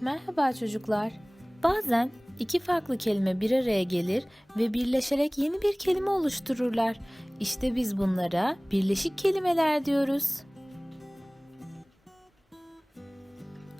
Merhaba çocuklar. Bazen iki farklı kelime bir araya gelir ve birleşerek yeni bir kelime oluştururlar. İşte biz bunlara birleşik kelimeler diyoruz.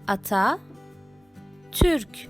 Ata, Türk.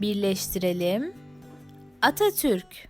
Birleştirelim. Atatürk.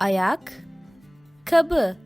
Ayak, kabı.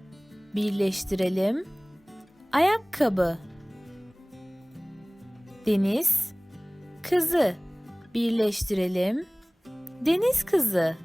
Birleştirelim. Ayakkabı. Deniz, kızı. Birleştirelim. Deniz kızı.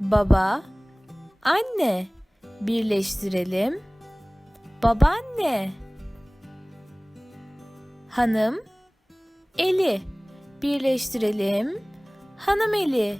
Baba, anne. Birleştirelim. Babaanne. Hanım, eli. Birleştirelim. Hanım eli.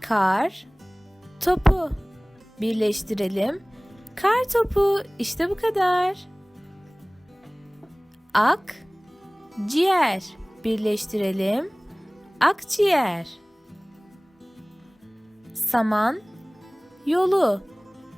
Kar, topu. Birleştirelim. Kar topu işte bu kadar. Ak, ciğer. Birleştirelim. Akciğer. Saman, yolu.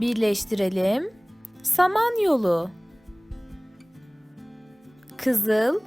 Birleştirelim. Saman yolu. Kızıl,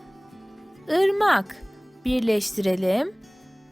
ırmak. Birleştirelim.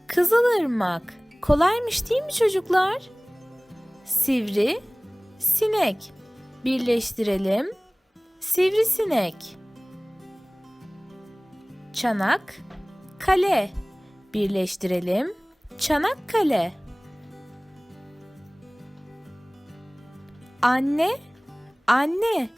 Kızıl ırmak. Kolaymış değil mi çocuklar? Sivri, sinek. Birleştirelim. Sivrisinek. Çanak, kale. Birleştirelim. Çanakkale. Anne, anne.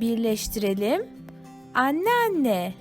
Birleştirelim. Anne anne.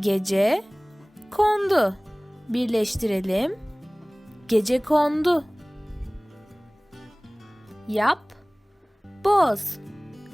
Gece, kondu. Birleştirelim. Gece kondu. Yap, boz.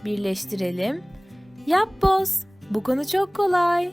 Birleştirelim. Yap boz. Bu konu çok kolay.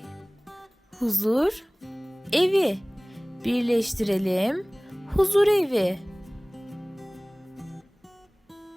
Huzur, evi. Birleştirelim. Huzur evi.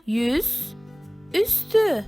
Yüz, üstü.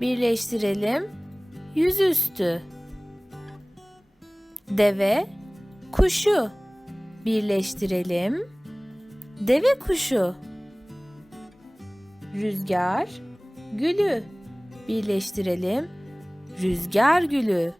Birleştirelim. Yüzüstü. Deve, kuşu. Birleştirelim. Deve kuşu. Rüzgar, gülü. Birleştirelim. Rüzgar gülü.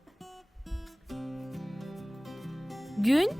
Gün,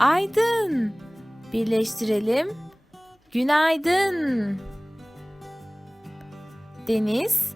aydın. Birleştirelim. Günaydın. Deniz,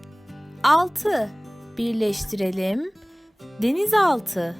altı. Birleştirelim. Denizaltı.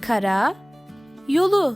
Kara, yolu.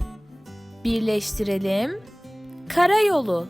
Birleştirelim. Karayolu.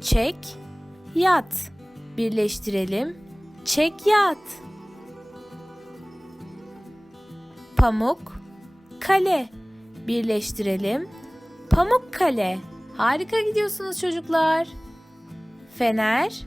Çek, yat. Birleştirelim. Çek yat. Pamuk, kale. Birleştirelim. Pamuk kale. Harika gidiyorsunuz çocuklar. Fener,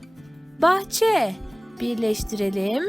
bahçe. Birleştirelim.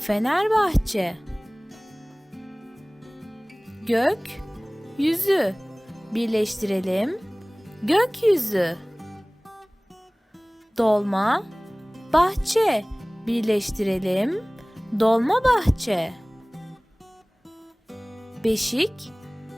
Fenerbahçe. Gök, yüzü. Birleştirelim. Gökyüzü. Dolma, bahçe. Birleştirelim. Dolma bahçe. Beşik,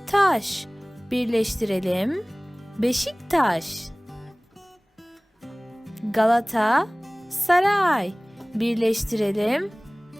taş. Birleştirelim. Beşik taş. Galata, saray. Birleştirelim.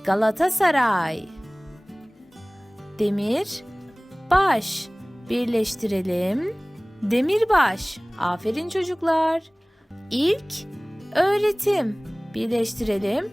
Galatasaray. Demir, baş. Birleştirelim. Demirbaş. Aferin çocuklar. İlk öğretim. Birleştirelim.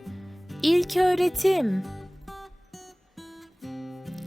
İlk öğretim.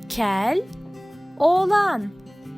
Kel, oğlan.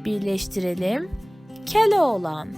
Birleştirelim. Kel oğlan.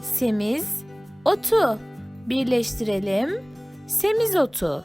Semiz, otu. Birleştirelim. Semiz otu.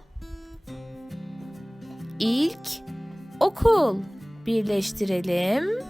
İlk okul. Birleştirelim.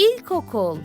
İlkokul.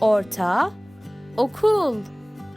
Orta okul.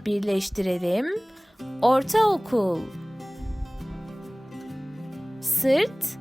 Birleştirelim. Ortaokul. Sırt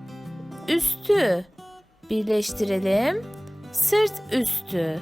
üstü. Birleştirelim. Sırt üstü.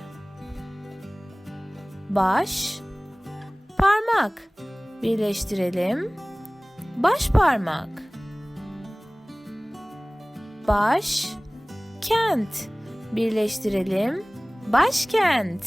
Baş parmak. Birleştirelim. Baş parmak. Baş kent birleştirelim. Başkent.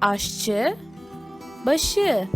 Aşçı, başı.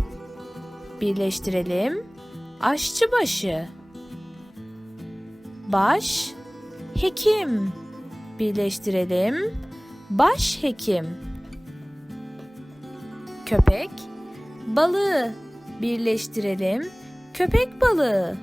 Birleştirelim. Aşçıbaşı. Baş, hekim. Birleştirelim. Başhekim. Köpek, balığı. Birleştirelim. Köpek balığı.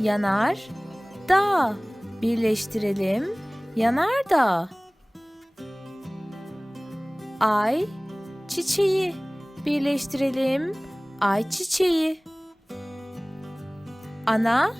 Yanar, dağ. Birleştirelim. Yanar dağ. Ay, çiçeği. Birleştirelim. Ay çiçeği. Ana,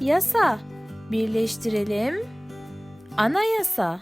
yasa. Birleştirelim. Anayasa.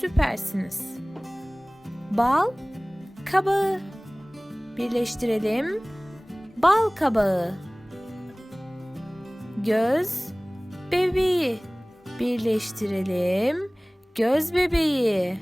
Süpersiniz. Bal, kabağı. Birleştirelim. Bal kabağı. Göz, bebeği. Birleştirelim. Göz bebeği.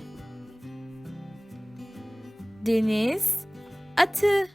Deniz, atı.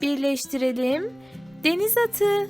Birleştirelim. Deniz atı.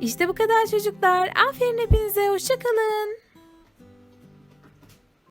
İşte bu kadar çocuklar. Aferin hepinize. Hoşçakalın.